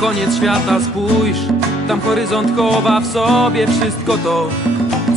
koniec świata spójrz Tam horyzont chowa w sobie wszystko to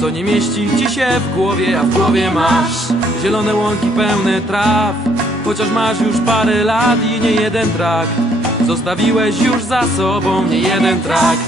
Co nie mieści ci się w głowie A w głowie masz. Zielone łąki pełne traw Chociaż masz już parę lat i nie jeden trakt Zostawiłeś już za sobą nie jeden trakt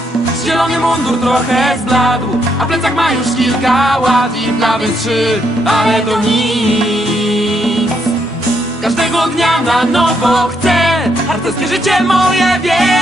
Zielony mundur trochę zbladł A plecak ma już kilka lat I nawet trzy, ale to nic. Każdego dnia na nowo chcę Harcerskie życie moje wieść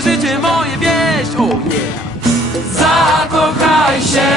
Harcerskie życie moje wieść O nie. Zakochaj się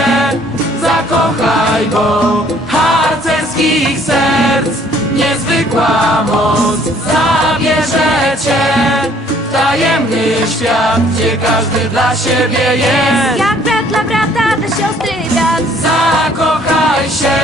Zakochaj, bo Harcerskich serc Niezwykła moc. Zabierze cię w Tajemny świat Gdzie każdy dla siebie jest. Jak brat dla brata, dla siostry brat. Zakochaj się,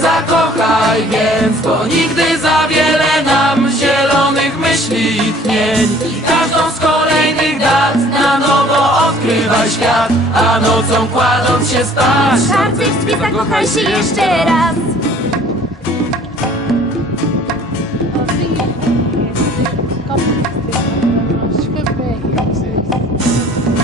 zakochaj więc Bo nigdy za wiele nam zielonych myśli tchnień odkrywaj świat A nocą kładąc się spać. W harcerstwie zakochaj się jeszcze raz.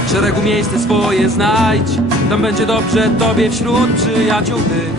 W szeregu miejsce swoje znajdź. Tam będzie dobrze tobie wśród przyjaciół tych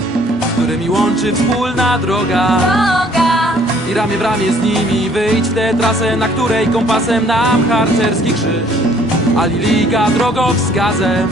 Z którymi łączy wspólna droga. Droga. I ramię w ramię z nimi wyjdź w tę trasę Na której kompasem nam harcerski krzyż A Lilika drogowskazem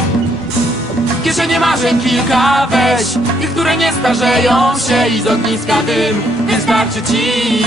Kieszenie marzeń kilka weź Tych, które nie starzeją się I z ogniska dym wystarczy ci.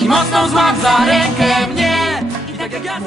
I mocną złap za rękę mnie I tak jak ja